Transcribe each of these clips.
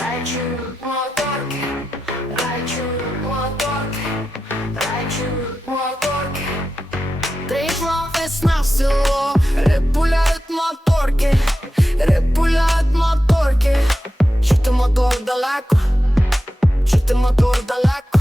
райчують моторки, райчують моторки, райчують моторки. Прийшла весна село, репуляють моторки, репуляють моторки. Чути мотор далеко, чути мотор далеко.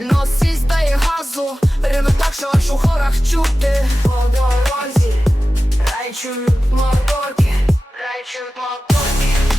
Носись дає газу, реве так, що аж у горах чути. По дорозі, райчують моторки, райчують моторки.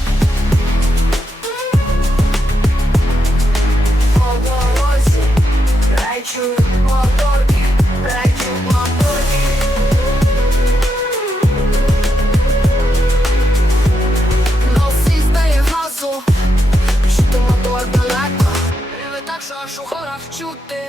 Що аж у горах чути.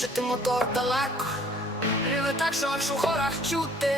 Чути мотор далеко. Реве так, що аж у горах чути.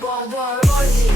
По дорозі,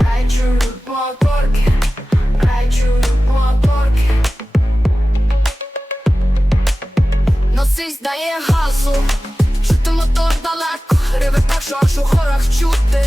райчують моторки, райчують моторки. Носись дає газу, чути мотор далеко, реве так, що аж у горах чути.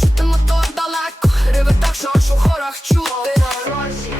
Чути мотор далеко, реве так, що аж у горах чути. По дорозі,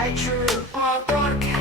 райчують моторки,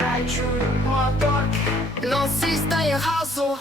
райчують моторки. Носись дає газу,